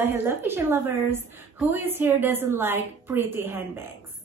Hello, hello fashion lovers! Who is here doesn't like pretty handbags?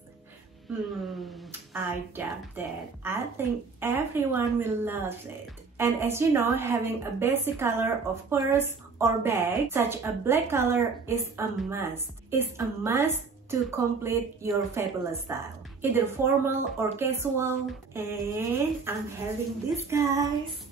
Hmm, I doubt that. I think everyone will love it. And as you know, having a basic color of purse or bag, such a black color is a must. It's a must to complete your fabulous style. Either formal or casual. And I'm having these guys.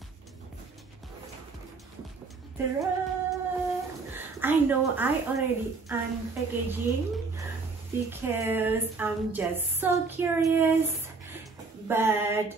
I know I already unpackaging because I'm just so curious but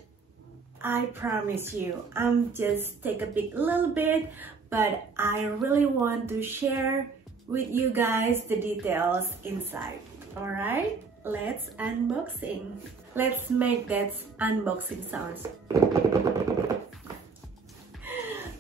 I promise you I'm just take a big little bit but I really want to share with you guys the details inside. Alright let's unboxing. Let's make that unboxing sounds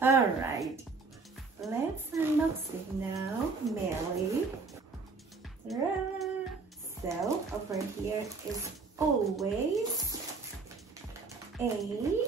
alright let's unbox it now, over here is always a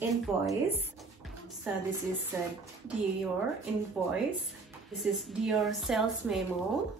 invoice. So this is a Dior invoice. This is Dior sales memo.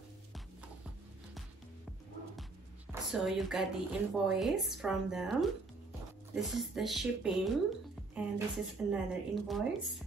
So you got the invoice from them. This is the shipping and this is another invoice.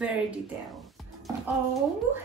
very detailed. Oh,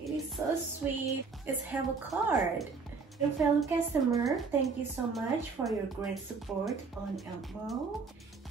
it is so sweet. Let's have a card. Dear fellow customer, thank you so much for your great support on Elmo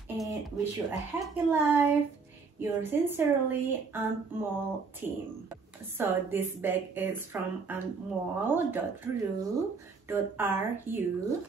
and wish you a happy life. Your sincerely Antmall team. So this bag is from antmall.ru.ru.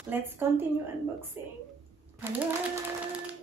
Let's continue unboxing. Ah,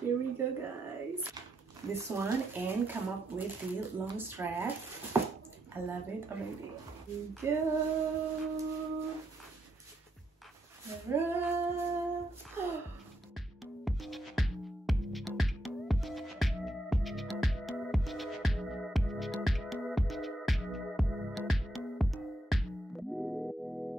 here we go guys this one and come up with the long strap I love it. Oh, Already here we go.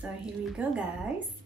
So here we go guys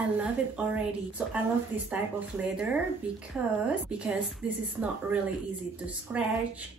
I love it already. So I love this type of leather because, because this is not really easy to scratch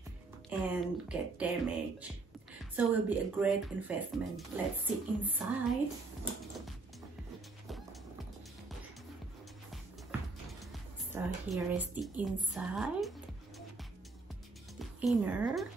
and get damaged. So it will be a great investment. Let's see inside. So here is the inside, the inner,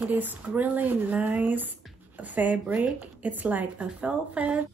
it is really nice fabric. It's like a velvet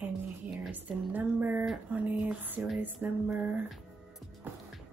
and here's the number on it series number.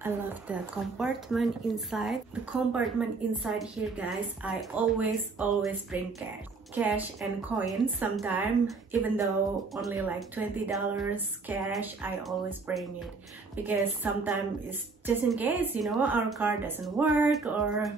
I love the compartment inside. The compartment inside here guys I always always bring cash. Cash and coins sometimes even though only like $20 cash I always bring it. Because sometimes it's just in case you know our card doesn't work or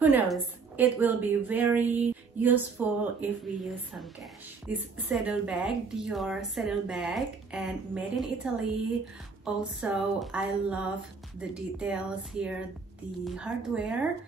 who knows? It will be very useful if we use some cash. This saddle bag dior saddle bag and made in italy. Also i love the details here. The hardware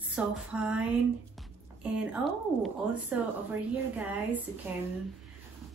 so fine. And oh also over here guys you can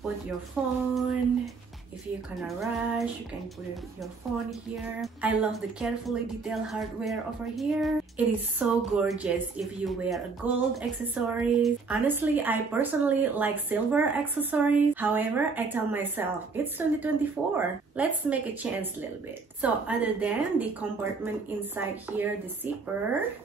put your phone if you're gonna rush you can put your phone here. I love the carefully detailed hardware over here. It is so gorgeous if you wear a gold accessories. Honestly i personally like silver accessories. However i tell myself it's 2024 let's make a chance a little bit. So other than the compartment inside here the zipper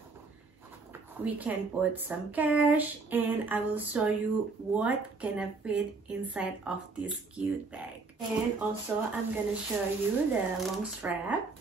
we can put some cash and I will show you what can I fit inside of this cute bag. And also I'm gonna show you the long strap.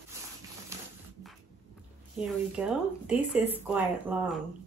Here we go. This is quite long.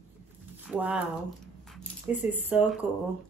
Wow. This is so cool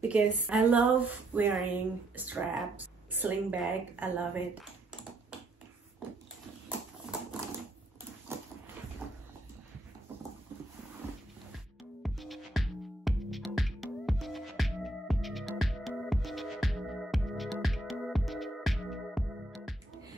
because I love wearing straps, sling bag. I love it.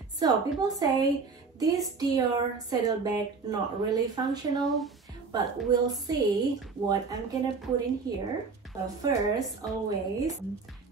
So people say this Dior saddle bag not really functional, but we'll see what I'm gonna put in here. But first, always,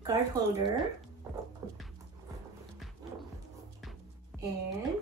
card holder and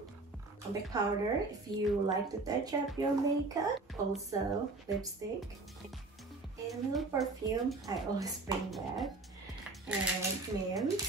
compact powder if you like to touch up your makeup. Also, lipstick little perfume. I always bring that. And mint.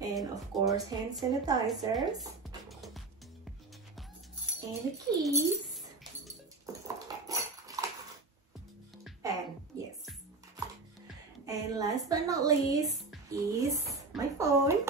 And of course, hand sanitizers. And the keys. And yes. And last but not least is my phone.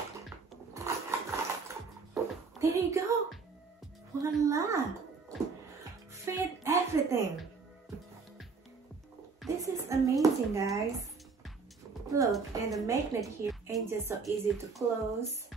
There you go. Voila. Fit everything. This is amazing, guys. Look, and the magnet here ain't just so easy to close.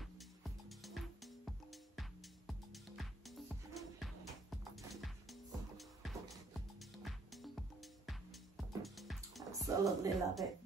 Absolutely love it.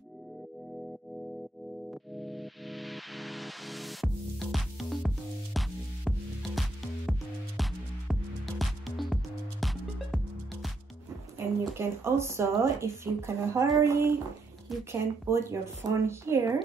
Can also if you of hurry you can put your phone here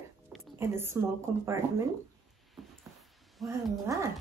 in the small compartment. Voila.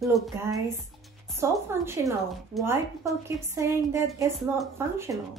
Look guys so functional. Why people keep saying that it's not functional?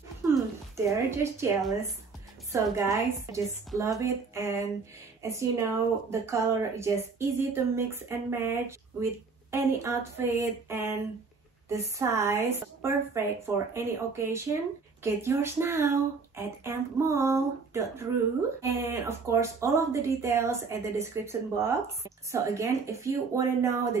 Hmm they're just jealous. So guys just love it. And as you know the color is just easy to mix and match with any outfit. And the size perfect for any occasion. Get yours now at antmall.ru and of course all of the details at the description box. So again, if you want to know the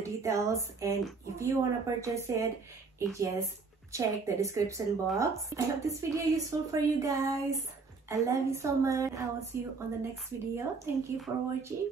details and if you want to purchase it, it just check the description box. I hope this video useful for you guys. I love you so much. I will see you on the next video. Thank you for watching.